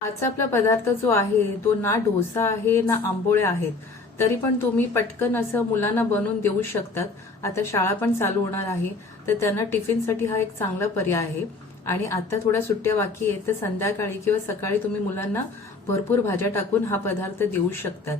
आजचा आपला पदार्थ जो आहे तो ना डोसा आहे ना आंबोळे आहेत. तरी पण तुम्ही पटकन असं मुलांना बनवून देऊ शकतात. आता शाळा पण चालू होणार आहे तर त्यांना टिफिनसाठी हा एक चांगला पर्याय आहे. आणि आता थोड्या सुट्ट्या बाकी आहेत तर संध्याकाळी किंवा सकाळी तुम्ही मुलांना भरपूर भाज्या टाकून हा पदार्थ देऊ शकतात.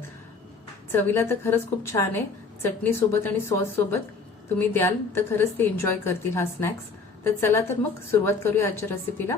चवीला तर खरंच खूप छान आहे. चटणीसोबत आणि सॉससोबत तुम्ही द्याल तर खरंच ते एन्जॉय करतील हा स्नॅक्स तर चला तर मग सुरुवात करूया आजच्या रेसिपीला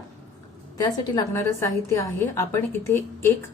त्यासाठी लागणारं साहित्य आहे. आपण इथे एक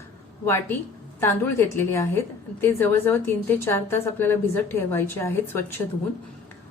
वाटी तांदूळ घेतलेले आहेत. ते जवळजवळ तीन ते चार तास आपल्याला भिजत ठेवायचे आहेत स्वच्छ धुवून.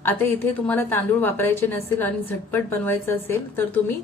आता इथे तुम्हाला तांदूळ वापरायचे नसेल आणि झटपट बनवायचं असेल तर तुम्ही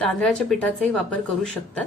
तांदळाच्या पिठाचाही वापर करू शकतात.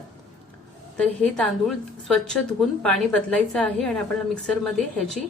तर हे तांदूळ स्वच्छ धुवून पाणी बदलायचं आहे आणि आपल्याला मिक्सरमध्ये ह्याची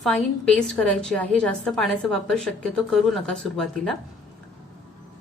फाईन पेस्ट करायची आहे. जास्त पाण्याचा वापर शक्यतो करू नका सुरुवातीला.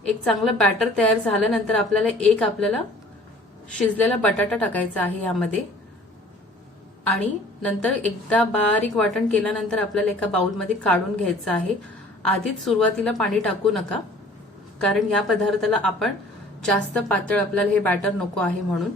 एक चांगलं बॅटर तयार झाल्यानंतर आपल्याला एक आपल्याला शिजलेला बटाटा टाकायचा आहे यामध्ये. आणि नंतर एकदा बारीक वाटण केल्यानंतर आपल्याला एका बाउलमध्ये काढून घ्यायचं आहे. आधीच सुरुवातीला पाणी टाकू नका कारण या पदार्थाला आपण जास्त पातळ आपल्याला हे बॅटर नको आहे म्हणून.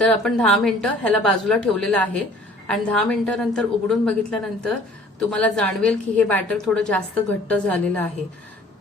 तर आपण दहा मिनिटं ह्याला बाजूला ठेवलेलं आहे. आणि दहा मिनिटानंतर उघडून बघितल्यानंतर तुम्हाला जाणवेल की हे बॅटर थोडं जास्त घट्ट झालेलं आहे.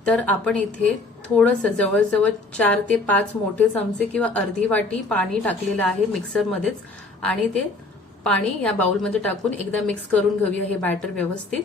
तर आपण इथे थोडंसं जवळजवळ चार ते पाच मोठे चमचे किंवा अर्धी वाटी पाणी टाकलेलं आहे मिक्सरमध्येच. आणि ते पाणी या बाउलमध्ये टाकून एकदा मिक्स करून घेऊया हे बॅटर व्यवस्थित.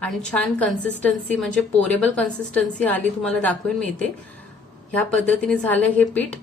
आणि छान कन्सिस्टन्सी म्हणजे पोरेबल कन्सिस्टन्सी आली तुम्हाला दाखवून मिळते ह्या पद्धतीने झालं हे पीठ.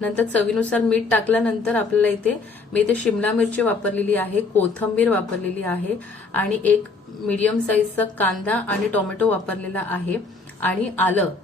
नंतर चवीनुसार मीठ टाकल्यानंतर आपल्याला इथे मी इथे शिमला मिरची वापरलेली आहे कोथंबीर वापरलेली आहे. आणि एक मीडियम साईजचा कांदा आणि टोमॅटो वापरलेला आहे. आणि आलं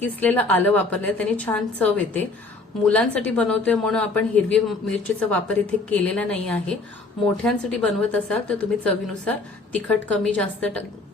किसलेलं आलं वापरलं त्याने छान चव येते. मुलांसाठी बनवतोय म्हणून आपण हिरवी मिरचीचा वापर इथे केलेला नाही आहे. मोठ्यांसाठी बनवत असाल तर तुम्ही चवीनुसार तिखट कमी जास्त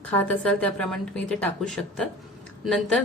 खात असाल त्याप्रमाणे तुम्ही इथे टाकू शकता. नंतर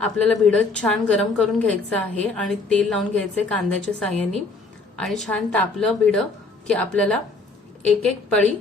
आपल्याला भिडत छान गरम करून घ्यायचं आहे आणि तेल लावून घ्यायचंय कांद्याच्या साह्याने. आणि छान तापलं भिडं की आपल्याला एक एक पळी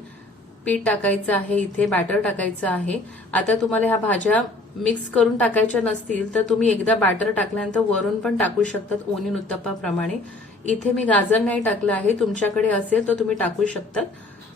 पीठ टाकायचं आहे इथे बॅटर टाकायचं आहे. आता तुम्हाला ह्या भाज्या मिक्स करून टाकायच्या नसतील तर तुम्ही एकदा बॅटर टाकल्यानंतर वरून पण टाकू शकतात ओनियन उत्तप्पाप्रमाणे. इथे मी गाजर नाही टाकलं आहे तुमच्याकडे असेल तर तुम्ही टाकू शकतात.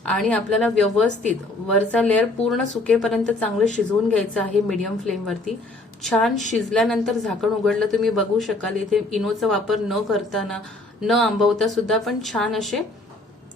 आणि आपल्याला व्यवस्थित वरचा लेअर पूर्ण सुकेपर्यंत चांगलं शिजवून घ्यायचं आहे मीडियम फ्लेमवरती छान शिजल्यानंतर झाकण उघडलं तुम्ही बघू शकाल इथे इनोचा वापर न करताना न आंबवता सुद्धा पण छान असे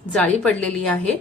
जाळी पडलेली आहे.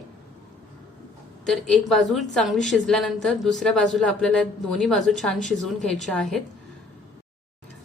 तर एक बाजू चांगली शिजल्यानंतर दुसऱ्या बाजूला आपल्याला दोन्ही बाजू छान शिजवून घ्यायच्या आहेत.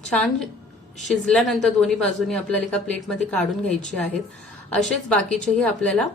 छान शिजल्यानंतर दोन्ही बाजूनी आपल्याला एका प्लेटमध्ये काढून घ्यायचे आहेत. असेच बाकीचेही आपल्याला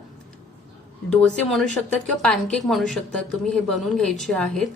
डोसे म्हणू शकतात किंवा पॅनकेक म्हणू शकतात. तुम्ही हे बनवून घ्यायचे आहेत.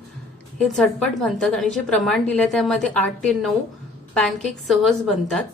हे झटपट बनतात आणि जे प्रमाण दिलं त्यामध्ये आठ ते नऊ पॅनकेक सहज बनतात.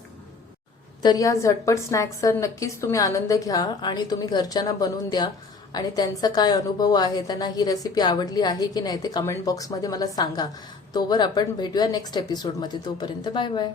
तर या झटपट स्नॅक्सचा नक्कीच तुम्ही आनंद घ्या आणि तुम्ही घरच्यांना बनवून द्या. आणि त्यांचा काय अनुभव आहे त्यांना ही रेसिपी आवडली आहे की नाही ते कमेंट बॉक्समध्ये मला सांगा. तोवर आपण भेटूया नेक्स्ट एपिसोडमध्ये तोपर्यंत बाय बाय